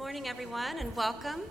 morning, everyone, and welcome.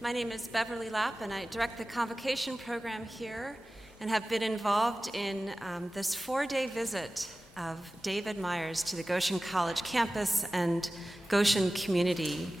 My name is Beverly Lapp, and I direct the convocation program here and have been involved in um, this four day visit of David Myers to the Goshen College campus and Goshen community.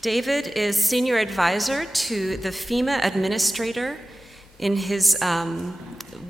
David is senior advisor to the FEMA administrator in his um,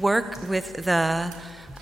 work with the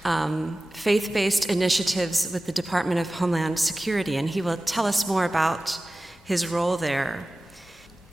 um, faith based initiatives with the Department of Homeland Security, and he will tell us more about his role there.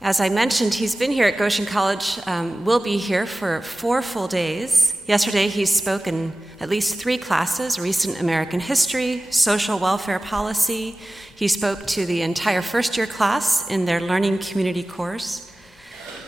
As I mentioned, he's been here at Goshen College, um, will be here for four full days. Yesterday, he spoke in at least three classes recent American history, social welfare policy. He spoke to the entire first year class in their learning community course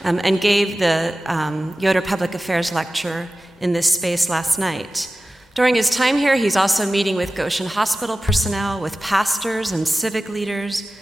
um, and gave the um, Yoder Public Affairs lecture in this space last night. During his time here, he's also meeting with Goshen Hospital personnel, with pastors and civic leaders,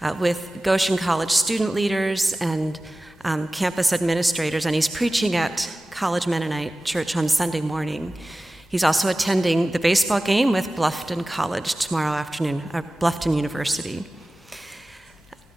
uh, with Goshen College student leaders and um, campus administrators, and he's preaching at College Mennonite Church on Sunday morning. He's also attending the baseball game with Bluffton College tomorrow afternoon, uh, Bluffton University.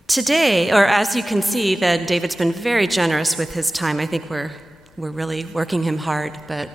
Today, or as you can see, that David's been very generous with his time. I think we're, we're really working him hard, but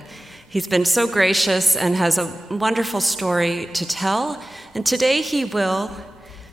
He's been so gracious and has a wonderful story to tell. And today he will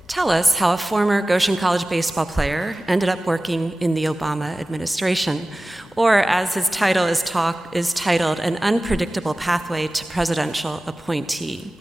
tell us how a former Goshen College baseball player ended up working in the Obama administration, or as his title is, talk, is titled, An Unpredictable Pathway to Presidential Appointee.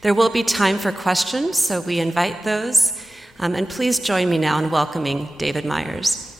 There will be time for questions, so we invite those. Um, and please join me now in welcoming David Myers.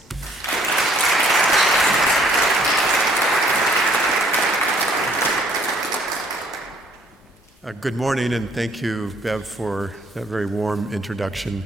Good morning, and thank you, Bev, for that very warm introduction.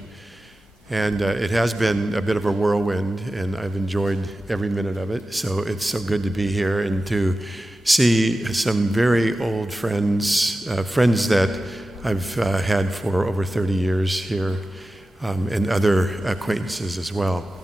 And uh, it has been a bit of a whirlwind, and I've enjoyed every minute of it. So it's so good to be here and to see some very old friends, uh, friends that I've uh, had for over 30 years here, um, and other acquaintances as well.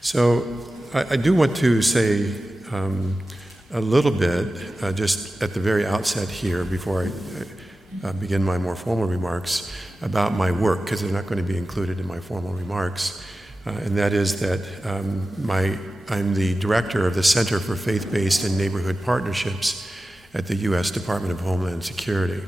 So I, I do want to say, um, a little bit, uh, just at the very outset here, before I uh, begin my more formal remarks, about my work, because they're not going to be included in my formal remarks. Uh, and that is that um, my, I'm the director of the Center for Faith Based and Neighborhood Partnerships at the U.S. Department of Homeland Security.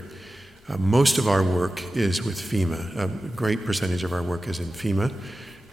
Uh, most of our work is with FEMA. A great percentage of our work is in FEMA.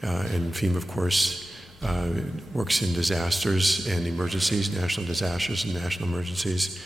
Uh, and FEMA, of course, uh, works in disasters and emergencies, national disasters and national emergencies.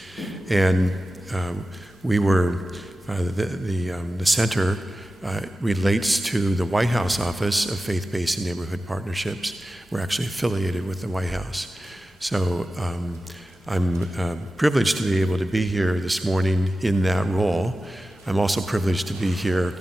And um, we were, uh, the, the, um, the center uh, relates to the White House Office of Faith Based and Neighborhood Partnerships. We're actually affiliated with the White House. So um, I'm uh, privileged to be able to be here this morning in that role. I'm also privileged to be here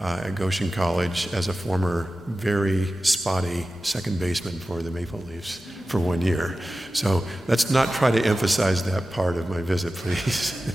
uh, at Goshen College as a former very spotty second baseman for the Maple Leafs for one year. So let's not try to emphasize that part of my visit, please.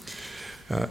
uh,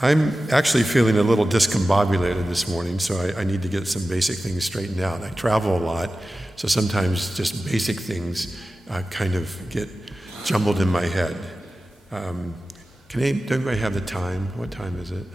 I'm actually feeling a little discombobulated this morning, so I, I, need to get some basic things straightened out. I travel a lot, so sometimes just basic things uh, kind of get jumbled in my head. Um, can anybody have the time? What time is it?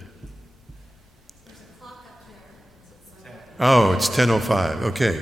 Oh, it's 10:05. Okay,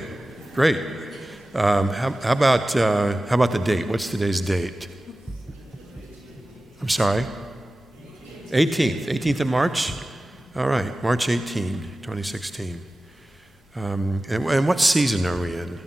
great. Um, how, how, about uh, how about the date? What's today's date? I'm sorry. 18th, 18th of March. All right, March 18, 2016. Um, and, and, what season are we in?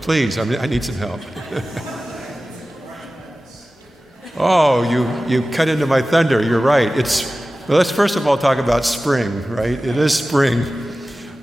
Please, I, mean, I need some help. oh, you you cut into my thunder. You're right. It's but let's first of all talk about spring, right? It is spring.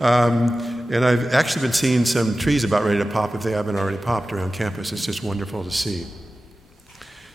Um, and I've actually been seeing some trees about ready to pop if they haven't already popped around campus. It's just wonderful to see.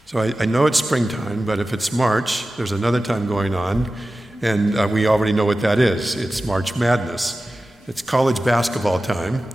So I, I know it's springtime, but if it's March, there's another time going on, and uh, we already know what that is. It's March Madness. It's college basketball time.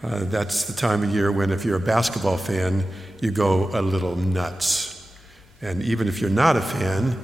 Uh, that's the time of year when, if you're a basketball fan, you go a little nuts. And even if you're not a fan,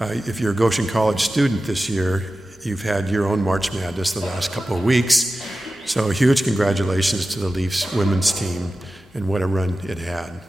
uh, if you're a Goshen College student this year, you've had your own March Madness the last couple of weeks. So, huge congratulations to the Leafs women's team and what a run it had.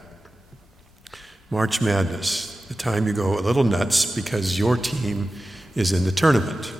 March Madness, the time you go a little nuts because your team is in the tournament.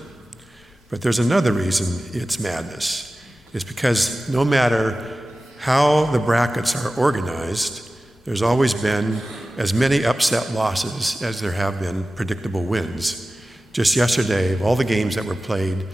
But there's another reason it's madness. It's because no matter how the brackets are organized, there's always been as many upset losses as there have been predictable wins. Just yesterday, of all the games that were played,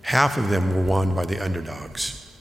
half of them were won by the underdogs.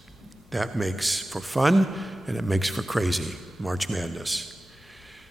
That makes for fun and it makes for crazy March Madness.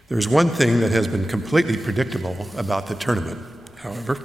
There's one thing that has been completely predictable about the tournament, however.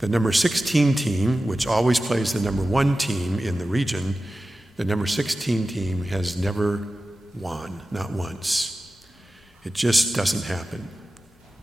The number 16 team, which always plays the number one team in the region, the number 16 team has never won, not once. It just doesn't happen.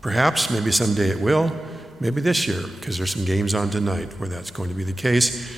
Perhaps, maybe someday it will, maybe this year, because there's some games on tonight where that's going to be the case.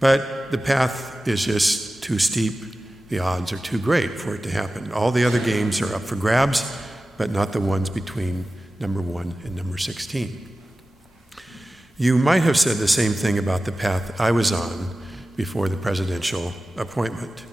But the path is just too steep. The odds are too great for it to happen. All the other games are up for grabs, but not the ones between number one and number 16. You might have said the same thing about the path I was on before the presidential appointment.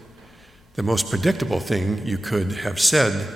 The most predictable thing you could have said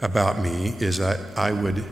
about me is that I would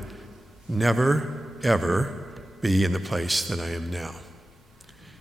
never, ever be in the place that I am now.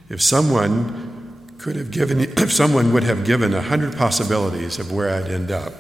If someone could have given, if someone would have given a hundred possibilities of where I'd end up,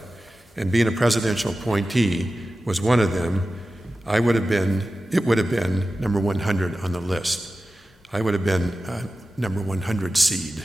and being a presidential appointee was one of them, I would have been, it would have been number 100 on the list. I would have been uh, number 100 seed.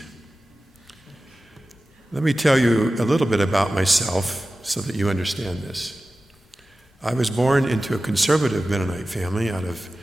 Let me tell you a little bit about myself so that you understand this. I was born into a conservative Mennonite family out of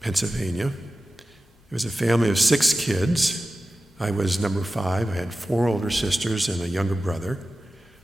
Pennsylvania. It was a family of six kids. I was number five. I had four older sisters and a younger brother.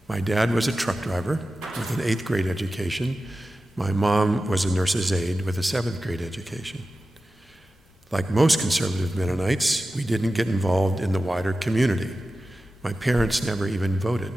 My dad was a truck driver with an eighth grade education. My mom was a nurse's aide with a seventh grade education. Like most conservative Mennonites, we didn't get involved in the wider community. My parents never even voted.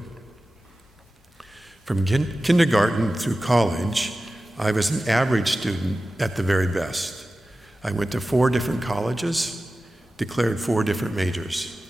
From kin- kindergarten through college, I was an average student at the very best. I went to four different colleges, declared four different majors.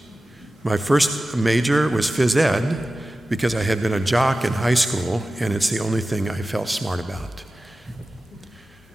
My first major was phys ed because I had been a jock in high school, and it's the only thing I felt smart about.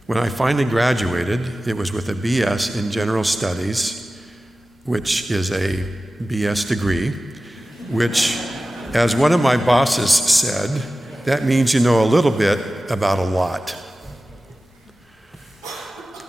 When I finally graduated, it was with a BS in General Studies, which is a BS degree, which, as one of my bosses said, that means you know a little bit about a lot.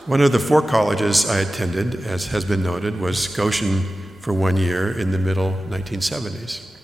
One of the four colleges I attended, as has been noted, was Goshen for one year in the middle 1970s.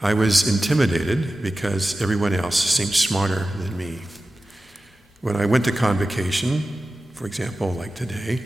I was intimidated because everyone else seemed smarter than me. When I went to convocation, for example, like today,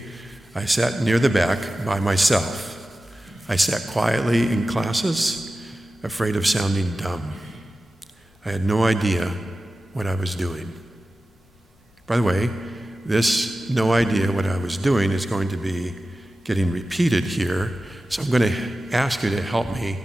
I sat near the back by myself. I sat quietly in classes, afraid of sounding dumb. I had no idea what I was doing. By the way, this no idea what I was doing is going to be getting repeated here, so I'm going to ask you to help me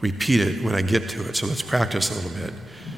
repeat it when I get to it. So let's practice a little bit.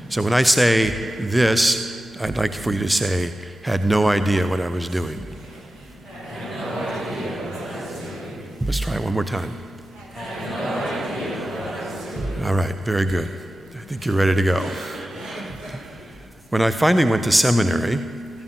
So when I say this, I'd like for you to say, had no idea what I was doing. Let's try it one more time. All right, very good. I think you're ready to go. When I finally went to seminary,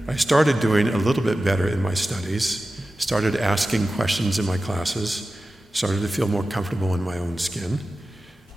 I started doing a little bit better in my studies, started asking questions in my classes, started to feel more comfortable in my own skin,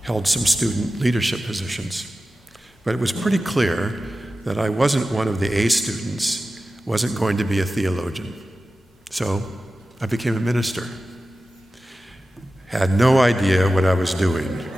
held some student leadership positions. But it was pretty clear that I wasn't one of the A students, wasn't going to be a theologian. So I became a minister. Had no idea what I was doing.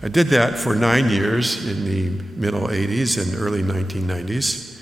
I did that for nine years in the middle 80s and early 1990s.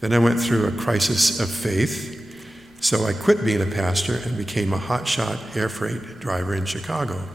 Then I went through a crisis of faith. So I quit being a pastor and became a hotshot air freight driver in Chicago.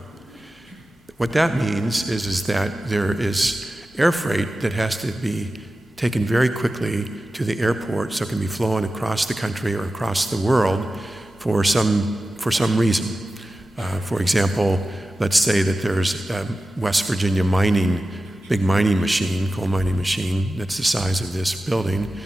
What that means is, is that there is air freight that has to be taken very quickly to the airport so it can be flown across the country or across the world for some, for some reason. Uh, for example, let's say that there's a West Virginia mining, big mining machine, coal mining machine, that's the size of this building,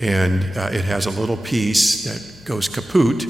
and uh, it has a little piece that goes kaput.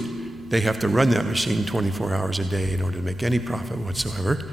They have to run that machine 24 hours a day in order to make any profit whatsoever.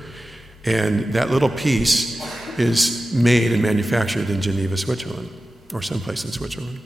And that little piece is made and manufactured in Geneva, Switzerland, or someplace in Switzerland.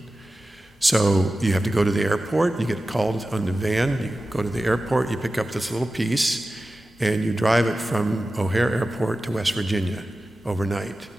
So you have to go to the airport, you get called on the van, you go to the airport, you pick up this little piece, and you drive it from O'Hare Airport to West Virginia overnight.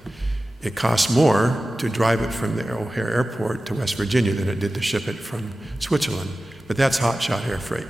It costs more to drive it from the O'Hare Airport to West Virginia than it did to ship it from Switzerland, but that's hotshot air freight.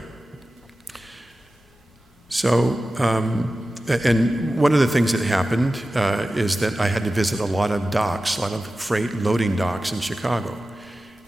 So, um, and one of the things that happened uh, is that I had to visit a lot of docks, a lot of freight loading docks in Chicago.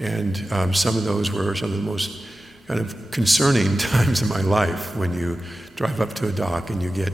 And um, some of those were some of the most kind of concerning times in my life when you drive up to a dock and you get,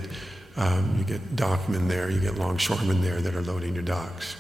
um, you get dockmen there, you get longshoremen there that are loading your docks.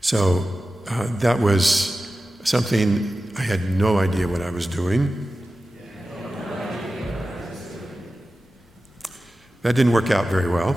So uh, that was something I had no idea what I was doing. That didn't work out very well.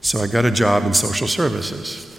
So I got a job in social services.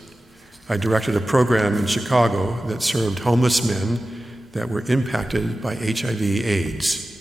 I directed a program in Chicago that served homeless men that were impacted by HIV/AIDS.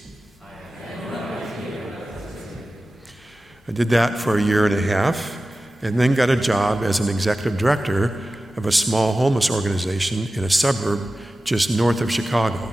I did that for a year and a half and then got a job as an executive director of a small homeless organization in a suburb just north of Chicago.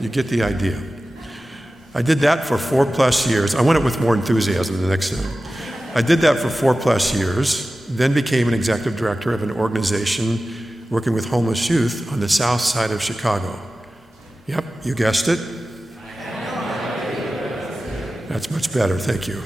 You get the idea. I did that for four plus years. I went it with more enthusiasm the next time. I did that for four plus years, then became an executive director of an organization working with homeless youth on the south side of Chicago. Yep, you guessed it. That's much better, thank you.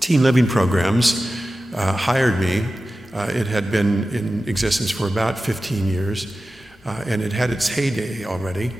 Teen Living Programs uh, hired me. Uh, it had been in existence for about 15 years, uh, and it had its heyday already.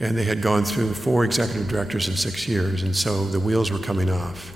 And they had gone through four executive directors in six years, and so the wheels were coming off.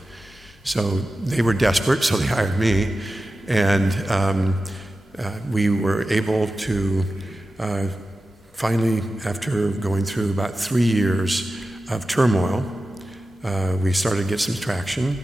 So they were desperate, so they hired me. And um, uh, we were able to uh, finally, after going through about three years of turmoil, uh, we started to get some traction,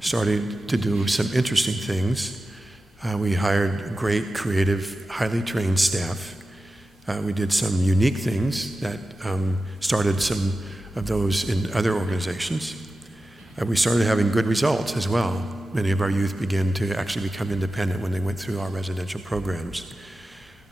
started to do some interesting things. Uh, we hired great, creative, highly trained staff. Uh, we did some unique things that um, started some of those in other organizations. Uh, we started having good results as well. Many of our youth began to actually become independent when they went through our residential programs.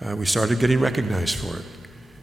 Uh, we started getting recognized for it.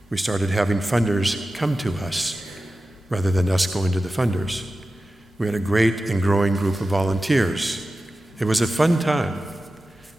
We started having funders come to us rather than us going to the funders. We had a great and growing group of volunteers. It was a fun time.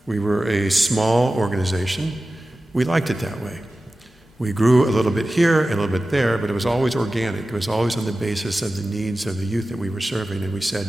We were a small organization. We liked it that way. We grew a little bit here and a little bit there, but it was always organic. It was always on the basis of the needs of the youth that we were serving. And we said,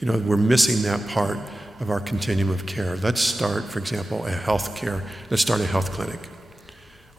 you know, we're missing that part of our continuum of care. Let's start, for example, a health care. Let's start a health clinic.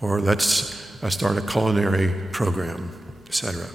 Or let's uh, start a culinary program, etc.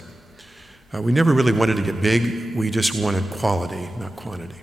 Uh, we never really wanted to get big. We just wanted quality, not quantity.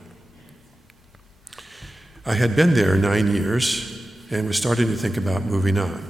I had been there nine years and was starting to think about moving on.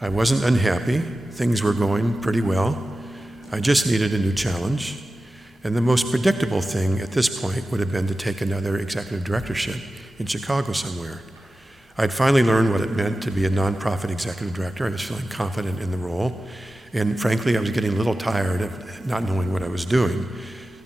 I wasn't unhappy. Things were going pretty well. I just needed a new challenge. And the most predictable thing at this point would have been to take another executive directorship in Chicago somewhere. I'd finally learned what it meant to be a nonprofit executive director. I was feeling confident in the role. And frankly, I was getting a little tired of not knowing what I was doing.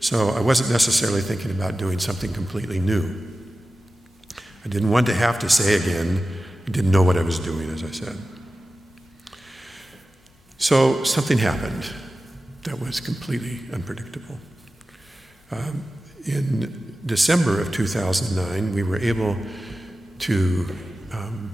So I wasn't necessarily thinking about doing something completely new. I didn't want to have to say again, I didn't know what I was doing, as I said. So something happened that was completely unpredictable. Um, in December of 2009, we were able to, um,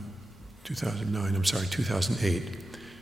2009, I'm sorry, 2008,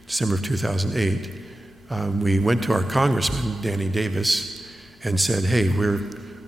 December of 2008, um, we went to our congressman, Danny Davis, and said, hey, we're,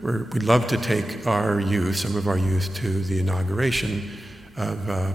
we're, we'd love to take our youth, some of our youth, to the inauguration of uh,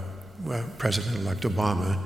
President elect Obama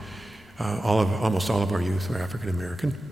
uh, all of, almost all of our youth were African American.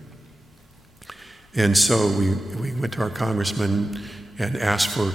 And so we, we went to our congressman and asked for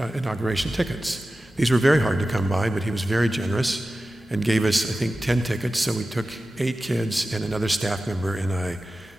uh, inauguration tickets. These were very hard to come by, but he was very generous and gave us, I think, 10 tickets. So we took eight kids and another staff member, and I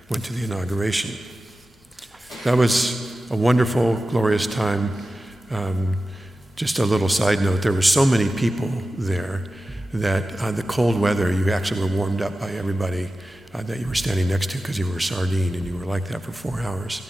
went to the inauguration. That was a wonderful, glorious time. Um, just a little side note there were so many people there that uh, the cold weather, you actually were warmed up by everybody uh, that you were standing next to because you were a sardine and you were like that for four hours.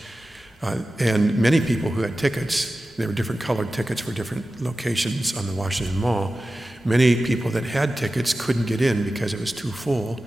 Uh, and many people who had tickets, there were different colored tickets for different locations on the Washington Mall, many people that had tickets couldn't get in because it was too full.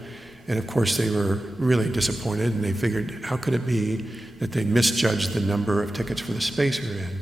And of course, they were really disappointed and they figured, how could it be that they misjudged the number of tickets for the space we are in?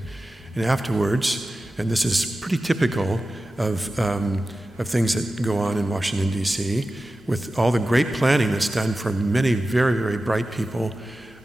And afterwards, and this is pretty typical of, um, of things that go on in Washington, D.C., with all the great planning that's done from many very, very bright people,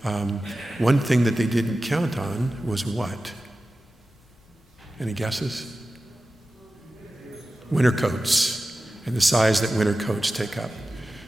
um, one thing that they didn't count on was what? Any guesses? Winter coats and the size that winter coats take up.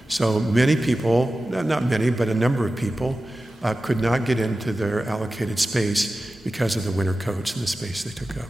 So many people, not many, but a number of people, uh, could not get into their allocated space because of the winter coats and the space they took up.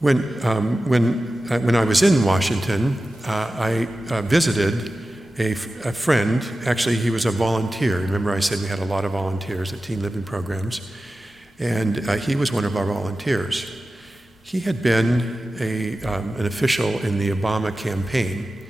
When, um, when, uh, when I was in Washington, uh, I uh, visited a, a, friend. Actually, he was a volunteer. Remember, I said we had a lot of volunteers at Teen Living programs. And uh, he was one of our volunteers. He had been a, um, an official in the Obama campaign.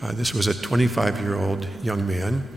Uh, this was a 25 year old young man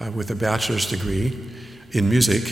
uh, with a bachelor's degree in music,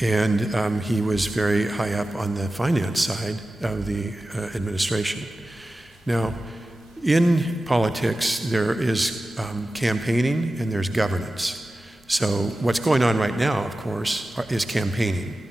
and um, he was very high up on the finance side of the uh, administration. Now, in politics, there is um, campaigning and there's governance. So, what's going on right now, of course, is campaigning.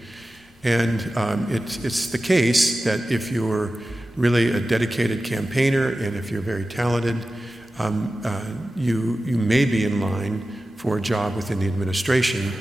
And um, it's, it's the case that if you're really a dedicated campaigner and if you're very talented, um, uh, you, you may be in line for a job within the administration,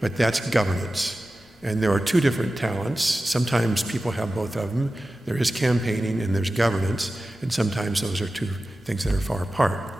but that's governance. And there are two different talents. Sometimes people have both of them. There is campaigning and there's governance, and sometimes those are two things that are far apart.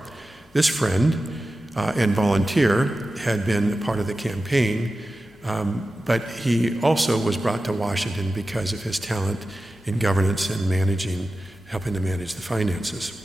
This friend uh, and volunteer had been a part of the campaign, um, but he also was brought to Washington because of his talent in governance and managing, helping to manage the finances.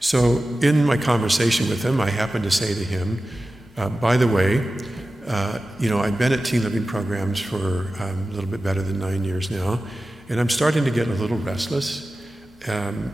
So, in my conversation with him, I happened to say to him, uh, by the way, uh, you know, I've been at Teen Living programs for um, a little bit better than nine years now, and I'm starting to get a little restless. Um,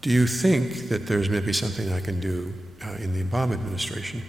do you think that there's maybe something I can do uh, in the Obama administration?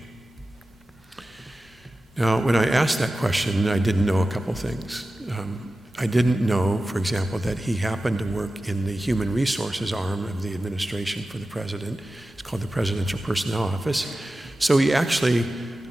Now, when I asked that question, I didn't know a couple things. Um, I didn't know, for example, that he happened to work in the human resources arm of the administration for the president. It's called the Presidential Personnel Office. So he actually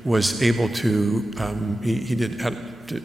was able to, um, he, he did, had,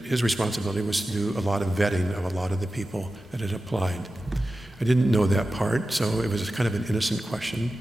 his responsibility was to do a lot of vetting of a lot of the people that had applied. I didn't know that part, so it was kind of an innocent question.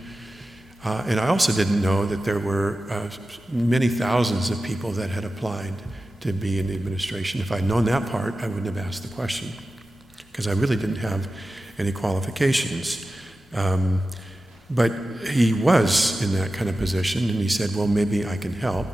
Uh, and I also didn't know that there were uh, many thousands of people that had applied to be in the administration. If I'd known that part, I wouldn't have asked the question because I really didn't have any qualifications. Um, but he was in that kind of position, and he said, Well, maybe I can help.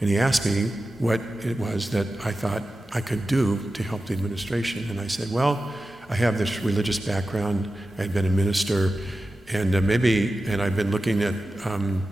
And he asked me what it was that I thought I could do to help the administration. And I said, Well, I have this religious background, I had been a minister, and uh, maybe, and I've been looking at um,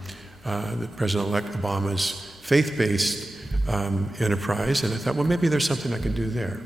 uh, President elect Obama's faith based um, enterprise, and I thought, well, maybe there's something I can do there.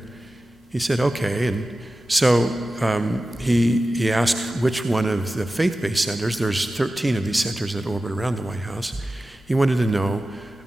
He said, okay. And so um, he, he asked which one of the faith based centers, there's 13 of these centers that orbit around the White House. He wanted to know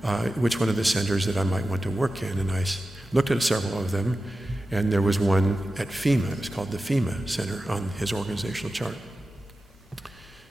uh, which one of the centers that I might want to work in. And I looked at several of them, and there was one at FEMA. It was called the FEMA Center on his organizational chart.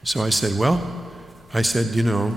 So I said, well, I said, you know,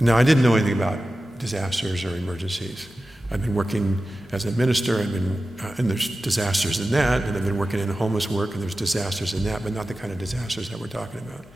now I didn't know anything about disasters or emergencies. I've been working as a minister, I've been, uh, and there's disasters in that, and I've been working in homeless work, and there's disasters in that, but not the kind of disasters that we're talking about.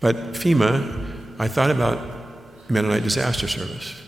But FEMA, I thought about Mennonite Disaster Service.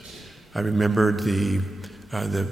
I remembered the, uh, the,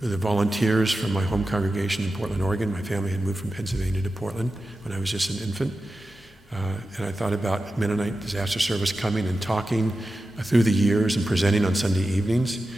the volunteers from my home congregation in Portland, Oregon. My family had moved from Pennsylvania to Portland when I was just an infant. Uh, and I thought about Mennonite Disaster Service coming and talking uh, through the years and presenting on Sunday evenings.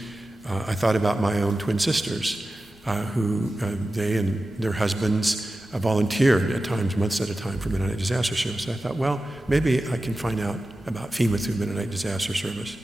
Uh, I thought about my own twin sisters, uh, who uh, they and their husbands uh, volunteered at times, months at a time, for Mennonite Disaster Service. I thought, well, maybe I can find out about FEMA through Mennonite Disaster Service.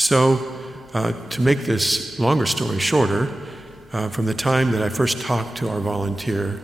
So, to make this longer story shorter, from the time that I first talked to our volunteer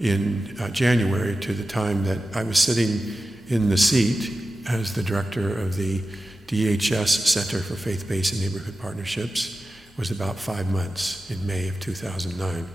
in uh, January to the time that I was sitting in the seat as the director of the DHS Center for Faith Based and Neighborhood Partnerships was about five months in May of 2009.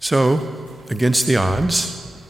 So, against the odds,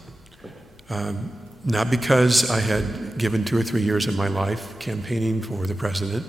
um, not because I had given two or three years of my life campaigning for the president,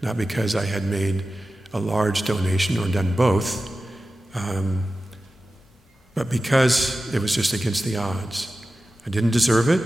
not because I had made a large donation or done both, um, but because it was just against the odds. I didn't deserve it,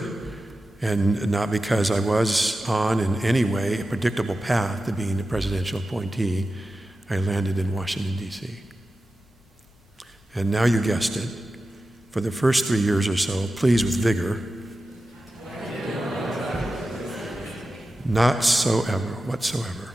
and not because I was on in any way a predictable path to being a presidential appointee. I landed in Washington, D.C. And now you guessed it. For the first three years or so, pleased with vigor, Not so ever, whatsoever.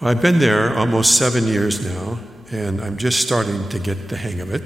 Well, I've been there almost seven years now, and I'm just starting to get the hang of it.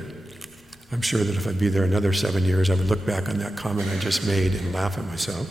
I'm sure that if I'd be there another seven years, I would look back on that comment I just made and laugh at myself.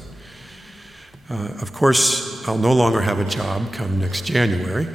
Uh, of course, I'll no longer have a job come next January,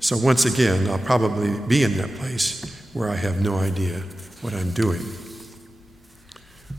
so once again, I'll probably be in that place where I have no idea what I'm doing.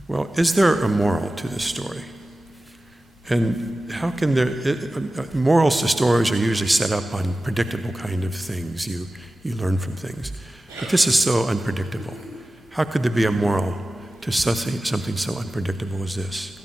Well, is there a moral to this story? And how can there, it, uh, morals to stories are usually set up on predictable kind of things. You, you learn from things. But this is so unpredictable. How could there be a moral to something, something so unpredictable as this?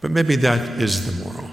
But maybe that is the moral.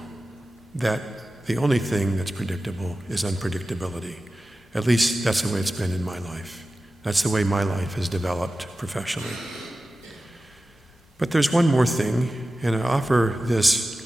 That the only thing that's predictable is unpredictability. At least that's the way it's been in my life. That's the way my life has developed professionally. But there's one more thing, and I offer this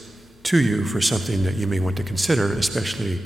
to you for something that you may want to consider, especially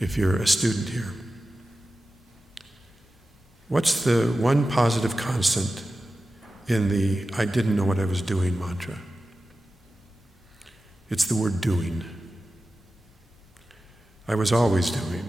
if you're a student here. What's the one positive constant in the I didn't know what I was doing mantra? It's the word doing. I was always doing,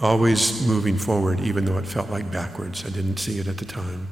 always moving forward, even though it felt like backwards. I didn't see it at the time.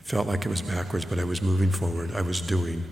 It felt like it was backwards, but I was moving forward. I was doing.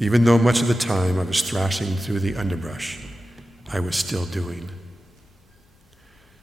Even though much of the time I was thrashing through the underbrush, I was still doing.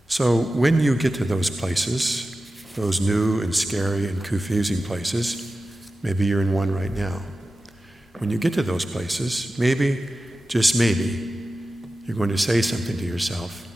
So when you get to those places, those new and scary and confusing places, maybe you're in one right now. When you get to those places, maybe, just maybe, you're going to say something to yourself.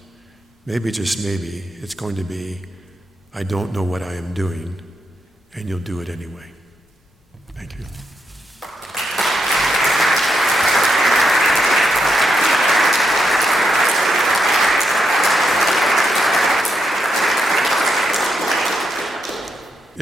Maybe, just maybe, it's going to be, I don't know what I am doing, and you'll do it anyway. Thank you.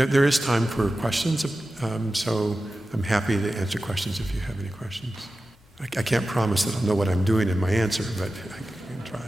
There is time for questions, um, so I'm happy to answer questions if you have any questions. I, I, can't promise that I'll know what I'm doing in my answer, but I can try.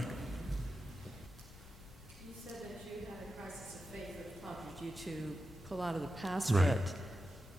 You said that you had a crisis of faith that prompted you to pull out of the pastorate.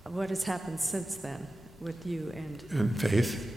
Right. What has happened since then with you and, and faith?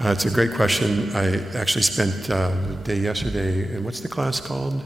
Mm-hmm. Uh, it's a great question. I actually spent uh, the day yesterday, and what's the class called?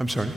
I'm sorry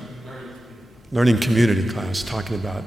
learning community class talking about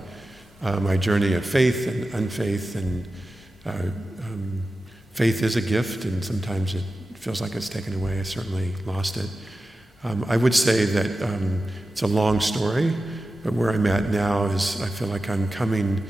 uh, my journey of faith and unfaith. And uh, um, faith is a gift, and sometimes it feels like it's taken away. I certainly lost it. Um, I would say that um, it's a long story, but where I'm at now is I feel like I'm coming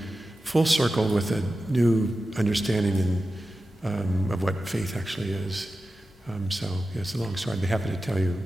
full circle with a new understanding in, um, of what faith actually is. Um, so, yeah, it's a long story. I'd be happy to tell you.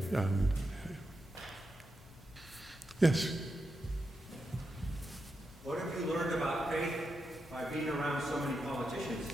Um, politicians?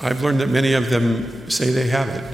I've learned that many of them say they have it.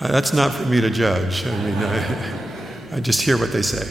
Uh, that's not for me to judge. I mean, I, I just hear what they say.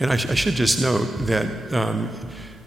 And I, sh- I should just note that um,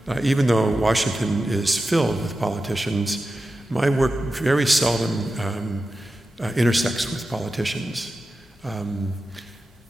uh, even though Washington is filled with politicians, my work very seldom um, uh, intersects with politicians. Um,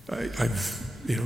I, have you know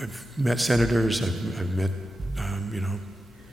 I've met senators, I've, I've met um, you know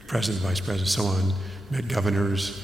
president, vice president, so on, met governors,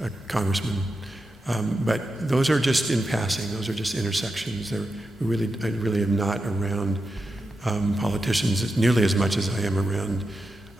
uh, congressmen, um, but those are just in passing. Those are just intersections. They're really I really am not around um, politicians nearly as much as I am around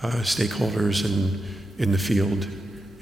uh, stakeholders and in the field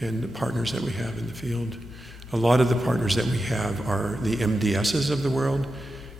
and the partners that we have in the field. A lot of the partners that we have are the MDSs of the world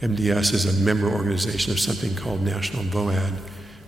MDS is a member organization of something called National VOAD,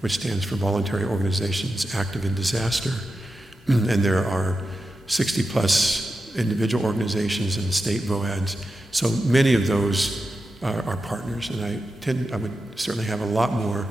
which stands for Voluntary Organizations Active in Disaster. and there are 60 plus individual organizations and state VOADs. So many of those are, are partners, and I tend, I would certainly have a lot more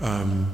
um,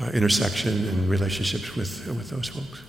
uh, intersection and relationships with, with those folks.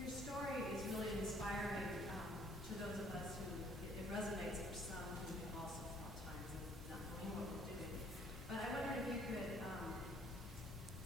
Your story is really inspiring um, to those of us who it, it resonates for some who have also felt times of not knowing what we're doing. But I wonder if you could um,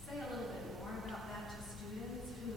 say a little bit more about that to students who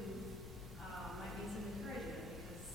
uh, might need some encouragement because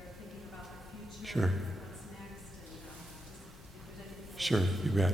they're thinking about their future, Sure. what's next, and um, just if there's anything. Sure, you bet.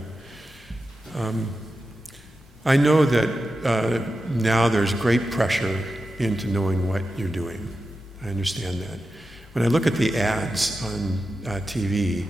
I know that uh, now there's great pressure into knowing what you're doing. I understand that. When I look at the ads on uh, TV,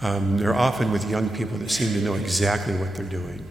um, they're often with young people that seem to know exactly what they're doing.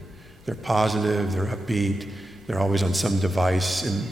They're positive, they're upbeat, they're always on some device, and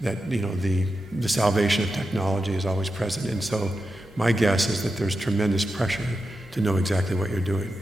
that you know the the salvation of technology is always present. And so, my guess is that there's tremendous pressure to know exactly what you're doing.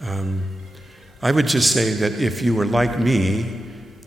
Um, I would just say that if you were like me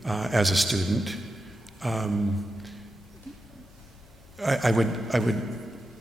uh, as a student, um, I, I, would, I would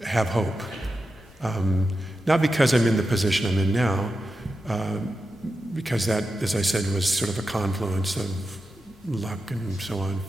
have hope. Um, not because I'm in the position I'm in now, uh, because that, as I said, was sort of a confluence of luck and so on.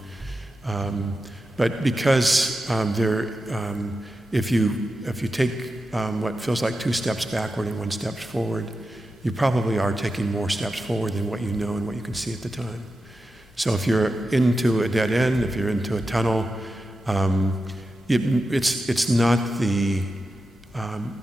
Um, but because um, there, um, if you if you take um, what feels like two steps backward and one step forward, you probably are taking more steps forward than what you know and what you can see at the time. So if you're into a dead end, if you're into a tunnel, um, it, it's, it's, not the, um,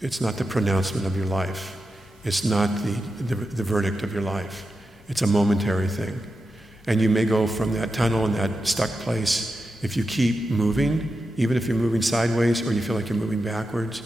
it's not the pronouncement of your life. It's not the, the, the verdict of your life. It's a momentary thing. And you may go from that tunnel and that stuck place. If you keep moving, even if you're moving sideways or you feel like you're moving backwards,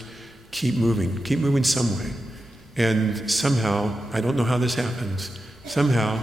keep moving. Keep moving some way. And somehow, I don't know how this happens, somehow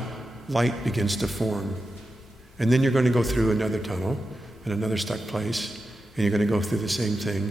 light begins to form. And then you're going to go through another tunnel and another stuck place, and you're going to go through the same thing.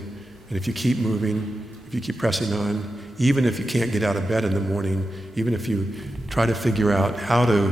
And if you keep moving, if you keep pressing on, even if you can't get out of bed in the morning, even if you try to figure out how to,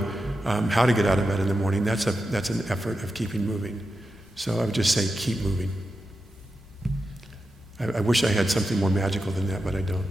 um, how to get out of bed in the morning, that's, a, that's an effort of keeping moving. So I would just say keep moving. I, I wish I had something more magical than that, but I don't.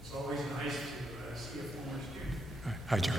It's always nice to uh, see a former student Hi, well.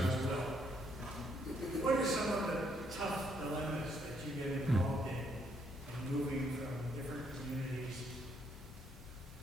What are some of the tough dilemmas that you get involved in, in moving from different communities,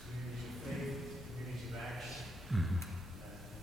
communities of faith, communities of action, uh, and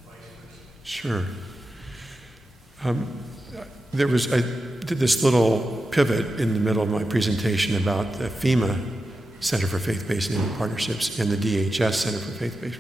vice versa? Sure. Um, there was, I did this little pivot in the middle of my presentation about the FEMA Center for Faith-Based Neighborhood Partnerships and the DHS Center for Faith-Based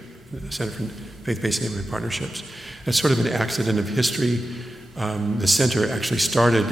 Center for Faith-Based Neighborhood Partnerships. That's sort of an accident of history. Um, the center actually started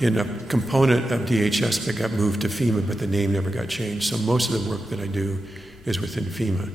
in a component of DHS that got moved to FEMA, but the name never got changed. So most of the work that I do is within FEMA.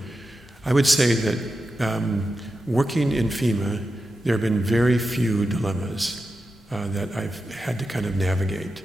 I would say that um, working in FEMA, there have been very few dilemmas uh, that I've had to kind of navigate.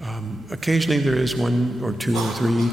Um, occasionally there is one or two or three.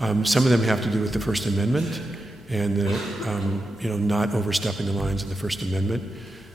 Um, some of them have to do with the First Amendment and the, um, you know, not overstepping the lines of the First Amendment.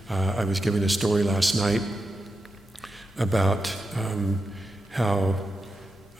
Uh, I was giving a story last night about um, how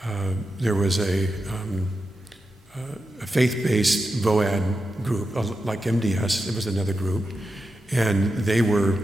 uh, there was a, um, uh, a faith-based VOAD group, uh, like MDS. It was another group, and they were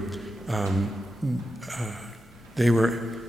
um, uh, they were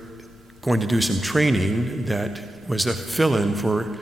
going to do some training that was a fill-in for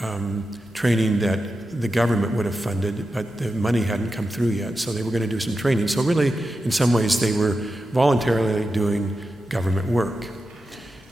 um, training that the government would have funded, but the money hadn't come through yet. So they were going to do some training. So really, in some ways, they were voluntarily doing government work.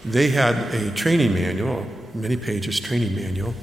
They had a training manual, many pages training manual,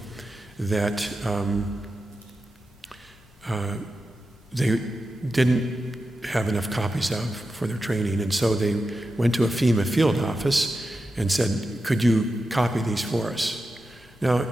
that um, uh, they didn't have enough copies of for their training, and so they went to a FEMA field office and said, "Could you copy these for us?" Now,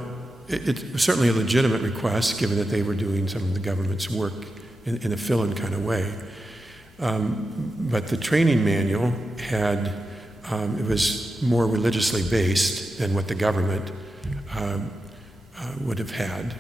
it, was certainly a legitimate request, given that they were doing some of the government's work in, in a fill-in kind of way. Um, but the training manual had um, it was more religiously based than what the government um, uh, would have had.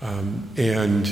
Um, and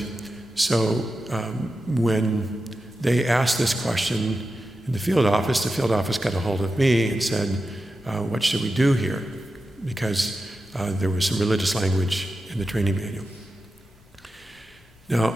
so um, when they asked this question in the field office, the field office got a hold of me and said, uh, What should we do here? Because uh, there was some religious language in the training manual. Now,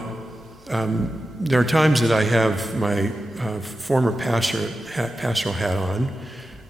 um, there are times that I have my uh, former pastor hat, pastoral hat on,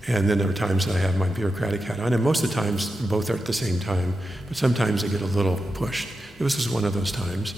and then there are times that I have my bureaucratic hat on, and most of the times both are at the same time, but sometimes they get a little pushed. This was one of those times.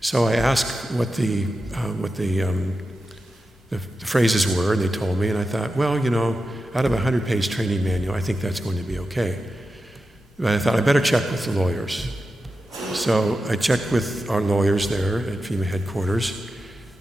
So I asked what the, uh, what the, um, the, the phrases were, and they told me, and I thought, well, you know, out of a 100 page training manual, I think that's going to be okay. But I thought I better check with the lawyers. So I checked with our lawyers there at FEMA headquarters,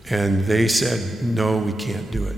and they said, no, we can't do it.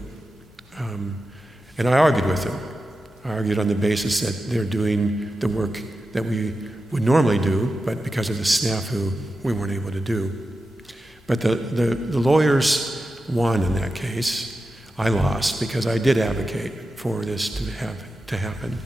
Um, and I argued with them. I argued on the basis that they're doing the work that we would normally do, but because of the snafu, we weren't able to do. But the, the, the lawyers won in that case. I lost because I did advocate for this to, have, to happen.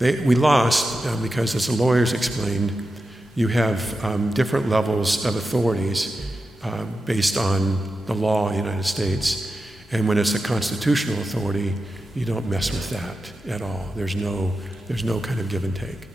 They, we lost uh, because, as the lawyers explained, you have um, different levels of authorities uh, based on the law in the United States. And when it's a constitutional authority, you don't mess with that at all. There's no, there's no kind of give and take.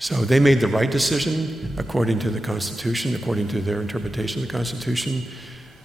So they made the right decision according to the Constitution, according to their interpretation of the Constitution.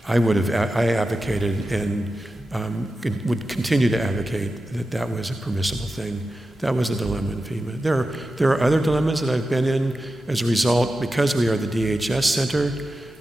I would have, I advocated and um, would continue to advocate that that was a permissible thing that was a dilemma in FEMA. There are, there are other dilemmas that I've been in as a result, because we are the DHS center,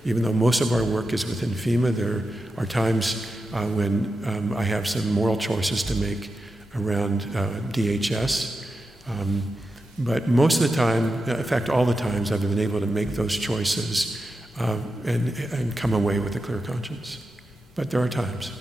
even though most of our work is within FEMA, there are times uh, when um, I have some moral choices to make around uh, DHS. Um, but most of the time, in fact, all the times, I've been able to make those choices uh, and, and come away with a clear conscience. But there are times.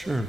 Sure.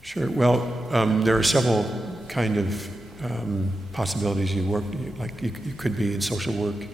Sure. Well, um, there are several kind of um, possibilities you work. Like you, you, could be in social work.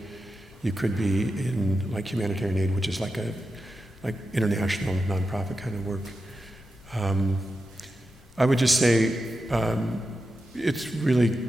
You could be in like humanitarian aid, which is like a like international nonprofit kind of work. Um, I would just say um, it's really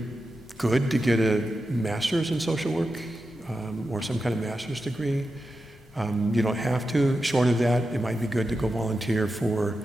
good to get a master's in social work um, or some kind of master's degree. Um, you don't have to. Short of that, it might be good to go volunteer for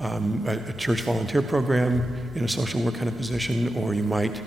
um, a, a, church volunteer program in a social work kind of position, or you might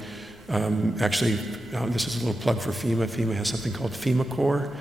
um, actually, uh, this is a little plug for FEMA. FEMA has something called FEMA Corps,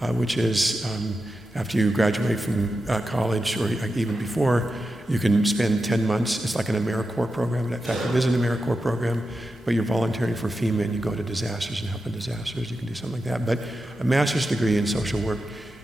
uh, which is um, after you graduate from uh, college or even before, you can spend 10 months. It's like an AmeriCorps program. In fact, it is an AmeriCorps program, but you're volunteering for FEMA and you go to disasters and help in disasters. You can do something like that. But a master's degree in social work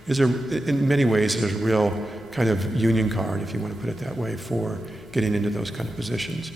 is a, in many ways, is a real kind of union card, if you want to put it that way, for getting into those kind of positions.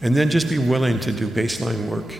And then just be willing to do baseline work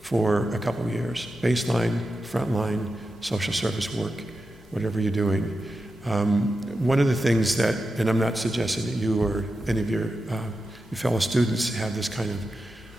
for a couple of years baseline, frontline, social service work, whatever you're doing. Um, one of the things that, and I'm not suggesting that you or any of your, uh, your fellow students have this kind of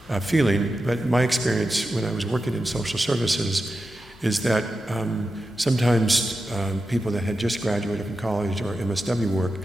uh, feeling, but my experience when I was working in social services is that um, sometimes um, people that had just graduated from college or MSW work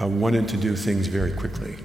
uh, wanted to do things very quickly.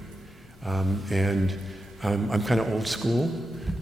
Um, and um, I'm kind of old school,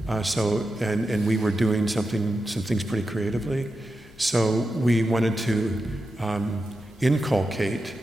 uh, so, and, and we were doing something, some things pretty creatively. So we wanted to um, inculcate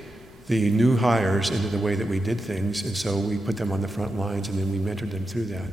the new hires into the way that we did things, and so we put them on the front lines and then we mentored them through that.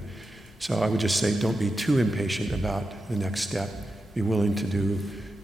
So I would just say don't be too impatient about the next step be willing to do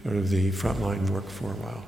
sort of the frontline work for a while.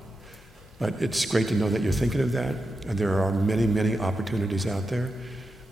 But it's great to know that you're thinking of that. And there are many, many opportunities out there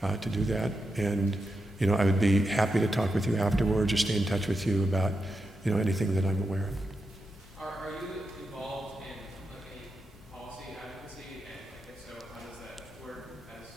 uh, to do that. And you know, I would be happy to talk with you afterwards or stay in touch with you about you know anything that I'm aware of. Are, are you involved in any policy advocacy, and if so, how does that work as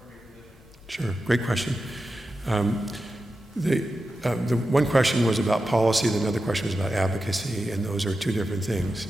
from your position? Sure, great question. Um, the, uh, the one question was about policy, the other question was about advocacy, and those are two different things.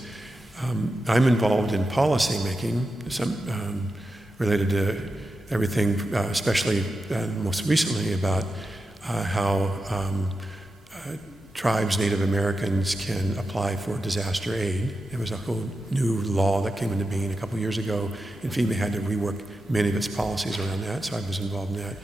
Um, I'm involved in policy making, some, um, related to everything, uh, especially uh, most recently about uh, how um, uh, tribes, Native Americans can apply for disaster aid. There was a whole new law that came into being a couple years ago, and FEMA had to rework many of its policies around that, so I was involved in that.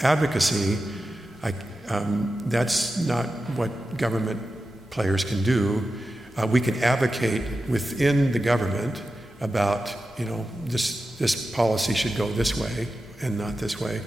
Advocacy, I, um, that's not what government players can do. Uh, we can advocate within the government about, you know, this, this policy should go this way and not this way.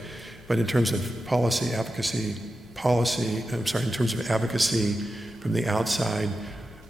But in terms of policy advocacy, policy, I'm sorry, in terms of advocacy from the outside,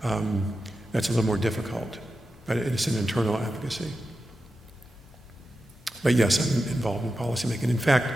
um, that's a little more difficult. But it's an internal advocacy. But yes, I'm involved in policymaking. In fact,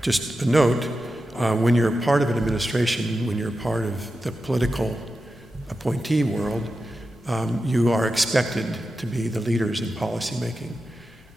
just a note uh, when you're part of an administration, when you're part of the political appointee world, um, you are expected to be the leaders in policymaking.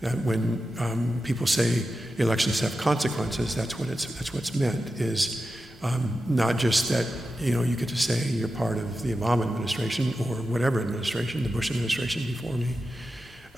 That when um, people say elections have consequences, that's what it's that's what's meant. Is um, not just that you know you get to say you're part of the Obama administration or whatever administration, the Bush administration before me,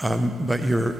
um, but you're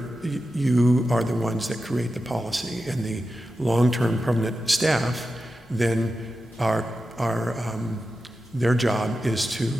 you are the ones that create the policy, and the long-term permanent staff then are are um, their job is to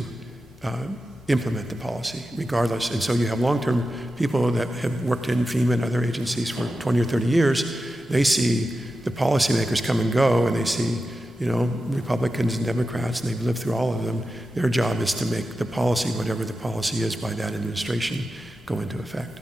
uh, implement the policy, regardless. And so you have long-term people that have worked in FEMA and other agencies for 20 or 30 years. They see the policymakers come and go, and they see, you know, Republicans and Democrats, and they've lived through all of them. Their job is to make the policy, whatever the policy is by that administration, go into effect.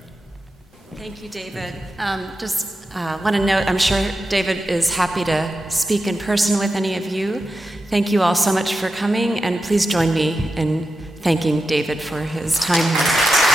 Thank you, David. Um, just uh, want to note, I'm sure David is happy to speak in person with any of you. Thank you all so much for coming, and please join me in thanking David for his time here.